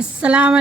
అస్సలం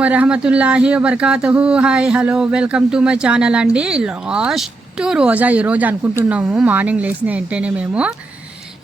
వరహమతుల్లాహి వబర్కాతహు. Hi hello welcome to my channel అండి. లాస్ట్ రోజా ఈరోజు అనుకుంటున్నాము. మార్నింగ్ లేచిన వెంటనే మేము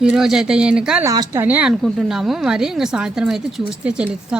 ఈరోజు అయితే కనుక లాస్ట్ అని అనుకుంటున్నాము. మరి ఇంకా సాయంత్రం అయితే చూస్తే తెలుస్తా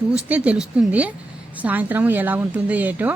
చూస్తే తెలుస్తుంది సాయంత్రం ఎలా ఉంటుందో ఏటో.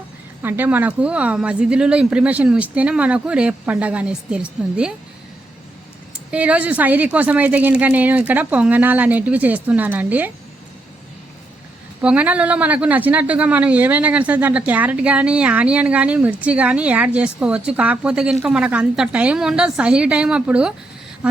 అంటే మనకు మసీదులలో ఇంప్రిమేషన్ ఇస్తేనే మనకు రేపు పండగ అనేసి తెలుస్తుంది. ఈరోజు సైరీ కోసం అయితే కనుక నేను ఇక్కడ పొంగనాలు అనేటివి చేస్తున్నానండి. పొంగనాలలో మనకు నచ్చినట్టుగా మనం ఏవైనా కానీ సరే దాంట్లో క్యారెట్ కానీ ఆనియన్ కానీ మిర్చి కానీ యాడ్ చేసుకోవచ్చు. కాకపోతే కనుక మనకు అంత టైం ఉండదు. సహీ టైం అప్పుడు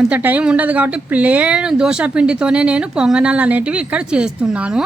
అంత టైం ఉండదు కాబట్టి ప్లేన్ దోశ పిండితోనే నేను పొంగనాలు అనేటివి ఇక్కడ చేస్తున్నాను.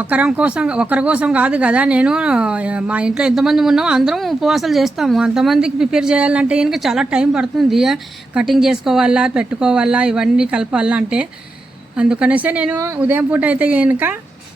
ఒకరం కోసం ఒకరి కోసం కాదు కదా నేను మా ఇంట్లో ఎంతమంది ఉన్నామో అందరం ఉపవాసాలు చేస్తాము. అంతమందికి ప్రిపేర్ చేయాలంటే కనుక చాలా టైం పడుతుంది. కటింగ్ చేసుకోవాలా పెట్టుకోవాలా ఇవన్నీ కలపాలంటే అందుకనేసే నేను ఉదయం పూట అయితే కనుక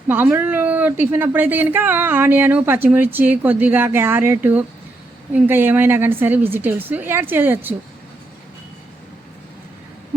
మామూలు టిఫిన్ అప్పుడైతే కనుక ఆనియన్ పచ్చిమిర్చి కొద్దిగా క్యారెట్ ఇంకా ఏమైనా కానీ సరే వెజిటేబుల్స్ యాడ్ చేయవచ్చు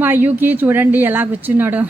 మా యూకి చూడండి ఎలా కూర్చున్నాడో.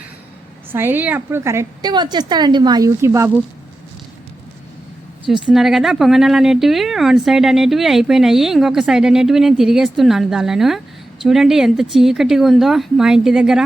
సైరీ అప్పుడు కరెక్ట్గా వచ్చేస్తాడండి మా యూకి బాబు. చూస్తున్నారు కదా పొంగనాలు అనేటివి వన్ సైడ్ అనేటివి అయిపోయినాయి ఇంకొక సైడ్ అనేటివి నేను తిరిగేస్తున్నాను దానిలో చూడండి ఎంత చీకటిగా ఉందో మా ఇంటి దగ్గర.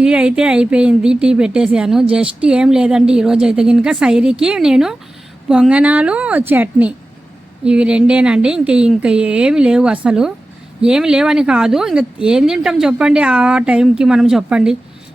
టీ అయితే అయిపోయింది టీ పెట్టేసాను జస్ట్ ఏం లేదండి ఈరోజు అయితే కనుక సైరికి నేను పొంగనాలు చట్నీ. ఇవి రెండేనండి ఇంక ఇంకా ఏమి లేవు అసలు. ఏమి లేవని కాదు ఇంకా ఏం తింటాం చెప్పండి ఆ టైంకి మనం చెప్పండి.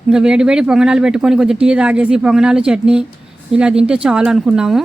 ఇంకా వేడి వేడి పొంగనాలు పెట్టుకొని కొద్దిగా టీ తాగేసి పొంగనాలు చట్నీ ఇలా తింటే చాలు అనుకున్నాము.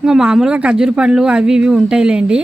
ఇంకా మామూలుగా ఖర్జూర పండ్లు అవి ఇవి ఉంటాయిలేండి.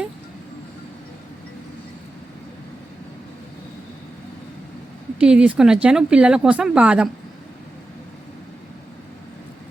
టీ తీసుకొని వచ్చాను. పిల్లల కోసం బాదం.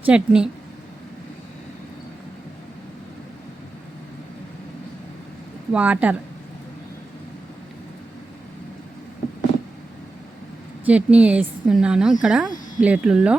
చట్నీ. వాటర్. చట్నీ వేస్తున్నాను ఇక్కడ ప్లేట్లలో.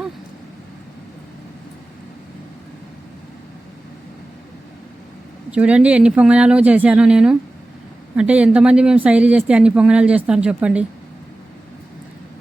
చూడండి ఎన్ని పొంగనాలు చేశాను నేను. అంటే ఎంతమంది మేము సైరీ చేస్తే అన్ని పొంగనాలు చేస్తాను చెప్పండి.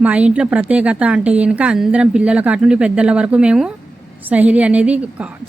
మా ఇంట్లో ప్రత్యేకత అంటే కనుక అందరం పిల్లల కాటుండి పెద్దల వరకు మేము సహిరి అనేది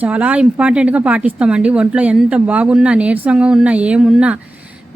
చాలా ఇంపార్టెంట్గా పాటిస్తామండి. ఒంట్లో ఎంత బాగున్నా నీరసంగా ఉన్నా ఏమున్నా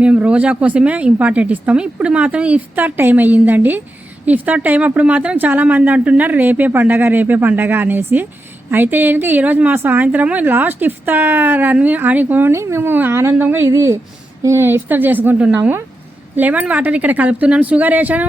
మేము రోజా కోసమే ఇంపార్టెంట్ ఇస్తాము. ఇప్పుడు మాత్రం ఇఫ్తార్ టైం అయ్యిందండి. ఇఫ్తార్ టైం అప్పుడు మాత్రం చాలామంది అంటున్నారు రేపే పండగ రేపే పండగ అనేసి. అయితే ఏంటంటే ఈరోజు మా సాయంత్రము లాస్ట్ ఇఫ్తార్ అని అనుకొని మేము ఆనందంగా ఇది ఇఫ్తార్ చేసుకుంటున్నాము. లెమన్ వాటర్ ఇక్కడ కలుపుతున్నాను. షుగర్ వేసాను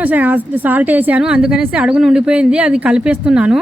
సాల్ట్ వేసాను. అందుకనేసి అడుగును ఉండిపోయింది. అది కలిపేస్తున్నాను.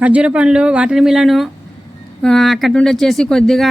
ఖర్జూర పండ్లు వాటర్ మిలను అక్కడ నుండి వచ్చేసి కొద్దిగా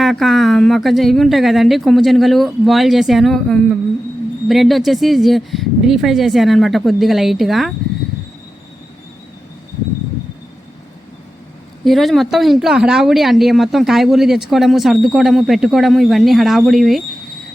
మొక్క ఇవి ఉంటాయి కదండి కొమ్ము శనగలు బాయిల్ చేశాను. బ్రెడ్ వచ్చేసి డ్రీ ఫ్రై చేశాను అనమాట కొద్దిగా లైట్గా ఈరోజు మొత్తం ఇంట్లో హడావుడి అండి. మొత్తం కాయగూరలు తెచ్చుకోవడము సర్దుకోవడము పెట్టుకోవడము ఇవన్నీ హడావుడివి.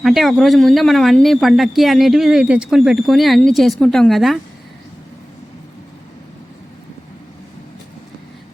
అంటే ఒకరోజు ముందే మనం అన్ని పండక్కి అనేటివి తెచ్చుకొని పెట్టుకొని అన్నీ చేసుకుంటాం కదా.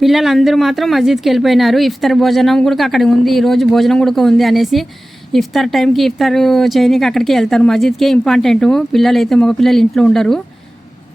పిల్లలందరూ మాత్రం మస్జిద్కి వెళ్ళిపోయినారు. ఇఫ్తార్ భోజనం కూడా అక్కడ ఉంది. ఈరోజు భోజనం కూడా ఉంది అనేసి ఇఫ్తార్ టైంకి ఇఫ్తార్ చేయడానికి అక్కడికి వెళ్తారు. మస్జిద్కే ఇంపార్టెంట్. పిల్లలు అయితే మగపిల్లలు ఇంట్లో ఉండరు.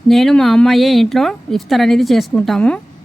నేను మా అమ్మాయే ఇంట్లో ఇఫ్తార్ అనేది చేసుకుంటాము.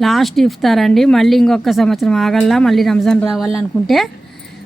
లాస్ట్ ఇఫ్తార్ మళ్ళీ ఇంకొక సంవత్సరం ఆగల్లా మళ్ళీ రంజాన్ రావాలనుకుంటే.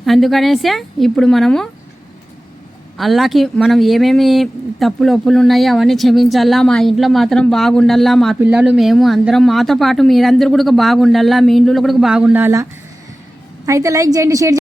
అందుకనేసే ఇప్పుడు మనము అల్లాకి మనం ఏమేమి తప్పులు ఒప్పులు ఉన్నాయో అవన్నీ క్షమించాలా మా ఇంట్లో మాత్రం బాగుండాలా మా పిల్లలు మేము అందరం మాతో పాటు మీరందరూ కూడా బాగుండాలా మీ ఇంట్లో కూడా బాగుండాలా. అయితే లైక్ చేయండి షేర్